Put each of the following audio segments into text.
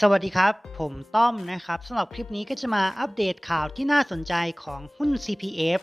สวัสดีครับ ผมต้อมนะครับสำหรับคลิปนี้ก็จะมาอัปเดตข่าวที่น่าสนใจของหุ้น CPF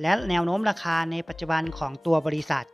และแนวโน้มราคาในปัจจุบันของตัวบริษัท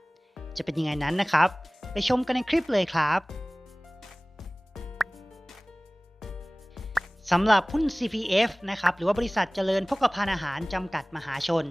จะเป็นยังไงนั้นนะครับ ไปชมกันในคลิปเลยครับสำหรับหุ้น CPF นะครับหรือว่าบริษัทเจริญพกพาอาหารจำกัดมหาชน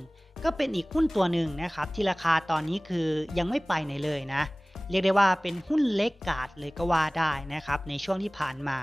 ก็เป็นอีกหุ้นตัวหนึ่งนะครับ ที่ราคาตอนนี้คือยังไม่ไปไหนเลยนะ เรียกได้ว่าเป็นหุ้นเล็กกาดเลยก็ว่าได้นะครับในช่วงที่ผ่านมา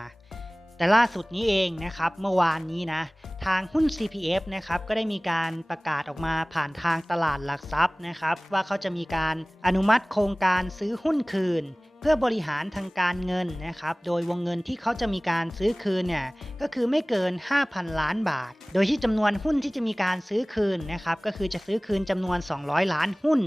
แต่ล่าสุดนี้เองนะครับเมื่อวานนี้นะทางหุ้น CPF นะครับก็ได้มีการประกาศออกมาผ่านทางตลาดหลักทรัพย์นะครับ ว่าเขาจะมีการอนุมัติโครงการซื้อหุ้นคืน เพื่อบริหารทางการเงินนะครับโดยวงเงินที่เขาจะมีการซื้อคืนเนี่ยก็คือไม่เกิน 5,000 ล้านบาท โดยที่จำนวนหุ้นที่จะมีการซื้อคืนนะครับก็คือจะซื้อคืนจำนวน 200 ล้านหุ้น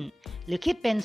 หรือคิดเป็น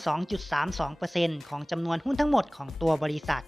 2.32%ของจำนวนหุ้นทั้งหมดของตัวบริษัท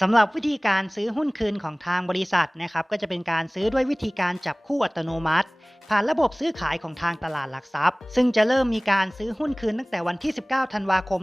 สำหรับวิธีการซื้อหุ้นคืนของทางบริษัทนะครับก็จะเป็นการซื้อด้วยวิธีการจับคู่อัตโนมัติ ผ่านระบบซื้อขายของทางตลาดหลักทรัพย์ ซึ่งจะเริ่มมีการซื้อหุ้นคืนตั้งแต่วันที่ 19 ธันวาคม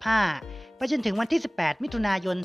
2565 ไปจนถึงวันที่ 18 มิถุนายน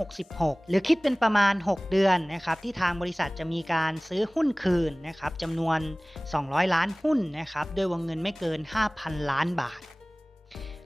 2566 หรือคิดเป็นประมาณ 6 เดือนนะครับที่ทางบริษัทจะมีการซื้อหุ้นคืนนะครับจำนวน 200 ล้านหุ้นนะครับด้วยวงเงินไม่เกิน 5,000 ล้านบาท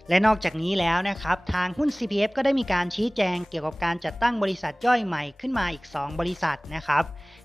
และนอกจากนี้แล้วนะครับ ทางหุ้น CPF ก็ได้มีการชี้แจงเกี่ยวกับการจัดตั้งบริษัทย่อยใหม่ขึ้นมาอีก 2 บริษัทนะครับ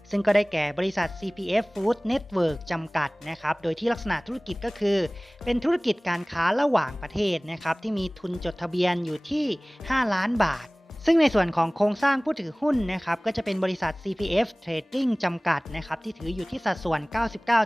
ซึ่งก็ได้แก่บริษัท CPF Food Network จำกัดนะครับ โดยที่ลักษณะธุรกิจก็คือ เป็นธุรกิจการค้าระหว่างประเทศนะครับที่มีทุนจดทะเบียนอยู่ที่ 5 ล้านบาทซึ่งในส่วนของโครงสร้างผู้ถือหุ้นนะครับก็จะเป็นบริษัท CPF Trading จำกัดนะครับที่ถืออยู่ที่สัดส่วน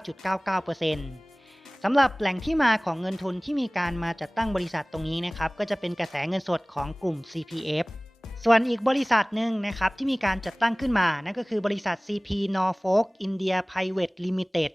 99.99%ำหรับแหล่งที่มาของเงินทุนที่มีการมาจัดตั้งบริษัทตรงนี้นะครับก็จะเป็นกระแสเงินสดของกลุ่ม CPF ส่วนอีกบริษัทหนึ่งนะครับที่มีการจัดตั้งขึ้นมานั่นก็คือบริษัท CP Norfolk India Private Limited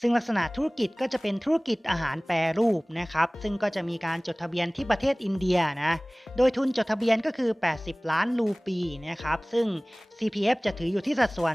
ซึ่งลักษณะธุรกิจก็จะเป็นธุรกิจอาหารแปรรูปนะครับ ซึ่งก็จะมีการจดทะเบียนที่ประเทศอินเดียนะ โดยทุนจดทะเบียนก็คือ 80 ล้านรูปีนะครับ ซึ่ง CPF จะถืออยู่ที่สัดส่วน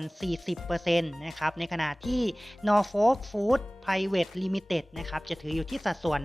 40%นะครับ ในขณะที่ Norfolk Food Private Limited นะครับจะถืออยู่ที่สัดส่วน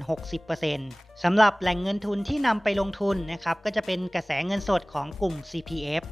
60%สำหรับแหล่งเงินทุนที่นำไปลงทุนนะครับก็จะเป็นกระแสเงินสดของกลุ่ม CPF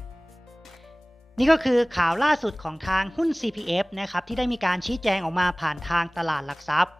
นี่ก็คือข่าวล่าสุดของทางหุ้น CPF นะครับที่ได้มีการชี้แจงออกมาผ่านทางตลาดหลักทรัพย์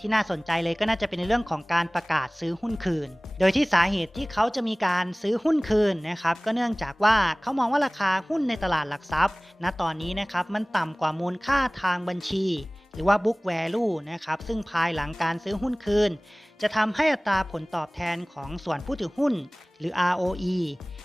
ที่น่าสนใจเลยก็น่าจะเป็นในเรื่องของการประกาศซื้อหุ้นคืน โดยที่สาเหตุที่เขาจะมีการซื้อหุ้นคืนนะครับก็เนื่องจากว่าเขามองว่าราคาหุ้นในตลาดหลักทรัพย์ ณตอนนี้นะครับมันต่ำกว่ามูลค่าทางบัญชี รือว่า book value นะครับซึ่งภายหลังการซื้อหุ้นคืน จะทำให้อัตราผลตอบแทนของส่วนผู้ถือหุ้น หรือ ROE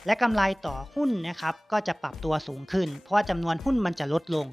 และกำไรต่อหุ้นนะครับก็จะปรับตัวสูงขึ้น เพราะว่าจำนวนหุ้นมันจะลดลง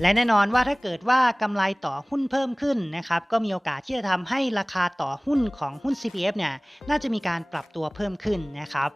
และแน่นอนว่าถ้าเกิดว่ากำไรต่อหุ้นเพิ่มขึ้นนะครับก็มีโอกาสที่จะทำให้ราคาต่อหุ้นของหุ้น CPF เนี่ยน่าจะมีการปรับตัวเพิ่มขึ้นนะครับ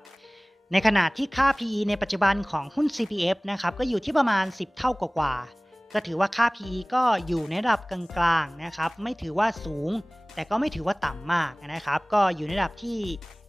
ในขณะที่ค่า PE ในปัจจุบันของหุ้น CPF นะครับก็อยู่ที่ประมาณ 10 เท่ากว่าๆ ก็ถือว่าค่า PE ก็อยู่ในระดับกลางๆนะครับ ไม่ถือว่าสูง แต่ก็ไม่ถือว่าต่ำมากนะครับ ก็อยู่ในระดับที่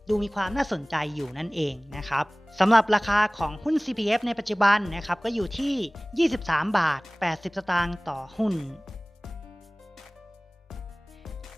ดูมีความน่าสนใจอยู่นั่นเองนะครับสำหรับราคาของหุ้น CPF ในปัจจุบันนะครับ ก็อยู่ที่ 23 บาท 80 สตางค์ต่อหุ้น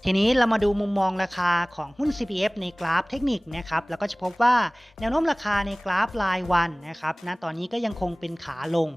ทีนี้เรามาดูมุมมองราคาของหุ้น CPF ในกราฟเทคนิคนะครับ แล้วก็จะพบว่าแนวโน้มราคาในกราฟรายวันนะครับณตอนนี้ก็ยังคงเป็นขาลง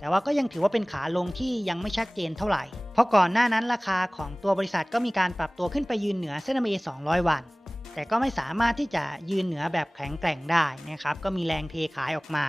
แต่ว่าก็ยังถือว่าเป็นขาลงที่ยังไม่ชัดเจนเท่าไหร่ เพราะก่อนหน้านั้นราคาของตัวบริษัทก็มีการปรับตัวขึ้นไปยืนเหนือเส้น MA 200 วัน แต่ก็ไม่สามารถที่จะยืนเหนือแบบแข็งแกร่งได้นะครับ ก็มีแรงเทขายออกมา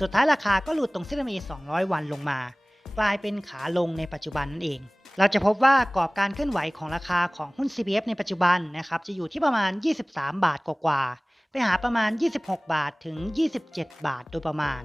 สุดท้ายราคาก็หลุดตรงเส้น MA 200 วันลงมา กลายเป็นขาลงในปัจจุบันนั่นเอง เราจะพบว่ากรอบการเคลื่อนไหวของราคาของหุ้น CPF ในปัจจุบันนะครับ จะอยู่ที่ประมาณ 23 บาทกว่าๆ หาประมาณ 26 บาทถึง 27 บาทโดยประมาณ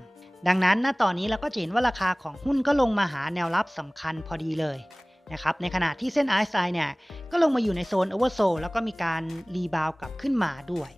ดังนั้นณตอนนี้เราก็จะเห็นว่าราคาของหุ้นก็ลงมาหาแนวรับสำคัญพอดีเลยนะครับในขณะที่เส้น RSI เนี่ยก็ลงมาอยู่ในโซน Oversold แล้วก็มีการรีบาวกลับขึ้นมาด้วย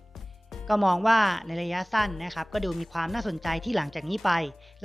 ก็มองว่าในระยะสั้นนะครับก็ดูมีความน่าสนใจที่หลังจากนี้ไป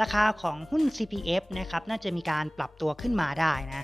ราคาของหุ้น CPF นะครับน่าจะมีการปรับตัวขึ้นมาได้นะ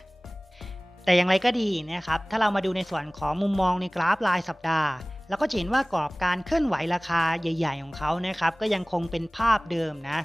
แต่อย่างไรก็ดีนะครับถ้าเรามาดูในส่วนของมุมมองในกราฟรายสัปดาห์ เราก็จะเห็นว่ากรอบการเคลื่อนไหวราคาใหญ่ ๆ ของเขานะครับ ก็ยังคงเป็นภาพเดิมนะ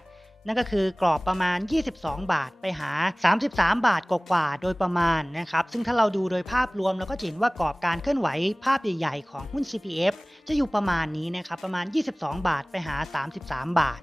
นั่นก็คือกรอบประมาณ 22 บาทไปหา 33 บาทกว่าๆโดยประมาณนะครับ ซึ่งถ้าเราดูโดยภาพรวมเราก็จะเห็นว่ากรอบการเคลื่อนไหวภาพใหญ่ ๆ ของหุ้น CPF จะอยู่ประมาณนี้นะครับ ประมาณ 22 บาทไปหา 33 บาท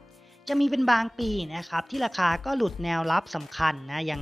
จะมีเป็นบางปีนะครับที่ราคาก็หลุดแนวรับสำคัญนะอย่าง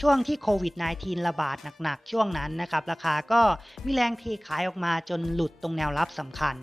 ช่วงที่โควิด -19 ระบาดหนักๆ ช่วงนั้นนะครับราคาก็มีแรงเทขายออกมาจนหลุดตรงแนวรับสำคัญ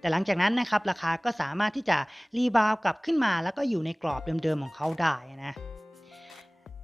แต่หลังจากนั้นนะครับราคาก็สามารถที่จะรีบาวกลับขึ้นมา แล้วก็อยู่ในกรอบเดิมๆของเขาได้นะ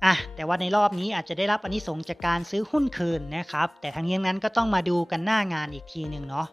อะแต่ว่าในรอบนี้อาจจะได้รับอานิสงส์จากการซื้อหุ้นคืนนะครับ แต่ทั้งนี้ทั้งนั้นก็ต้องมาดูกันหน้างานอีกทีหนึ่งเนาะ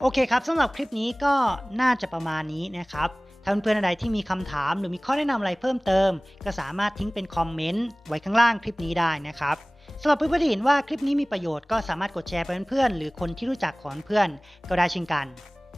โอเคครับสำหรับคลิปนี้ก็น่าจะประมาณนี้นะครับ ถ้าเพื่อนๆอะไรที่มีคำถามหรือมีข้อแนะนำอะไรเพิ่มเติม ก็สามารถทิ้งเป็นคอมเมนต์ไว้ข้างล่างคลิปนี้ได้นะครับสำหรับเพื่อนๆที่เห็นว่าคลิปนี้มีประโยชน์ก็สามารถกดแชร์ไปเพื่อนๆหรือคนที่รู้จักของเพื่อนก็ได้เช่นกัน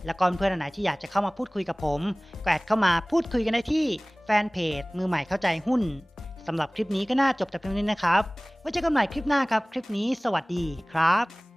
แล้วก็เพื่อนๆไหนที่อยากจะเข้ามาพูดคุยกับผมก็แอดเข้ามาพูดคุยกันได้ที่แฟนเพจมือใหม่เข้าใจหุ้นสำหรับคลิปนี้ก็น่าจบแต่เพียงนี้นะครับไว้เจอกันใหม่คลิปหน้าครับ คลิปนี้สวัสดีครับ